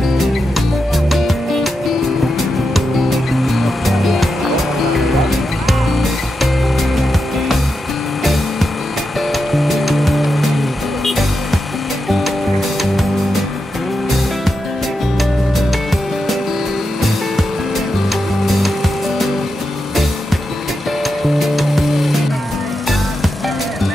day.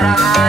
Tak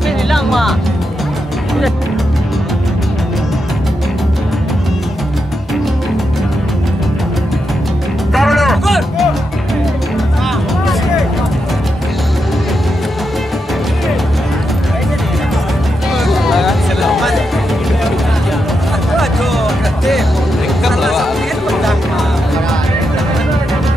这里浪吗？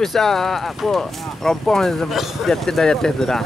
bisa ah, apa? Rompong jatuh dah jatuh tu dah.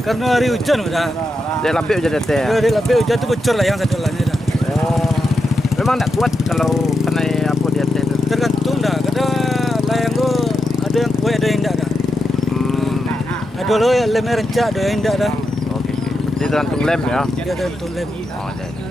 Karena hari hujan udah. Dia lapik je jatuh. Ya, dia lebih hujan tu bocor lah yang satu lah dah. Oh. Memang tak kuat kalau kena apa di atas tu. Tergantung dah. Kadang layang tu ada yang kuat ada yang tidak dah. Hmm. Ada lo yang lemnya rencak ada yang tidak dah. Okey. Dia tergantung lem ya. Dia tergantung lem. Oh, jadi.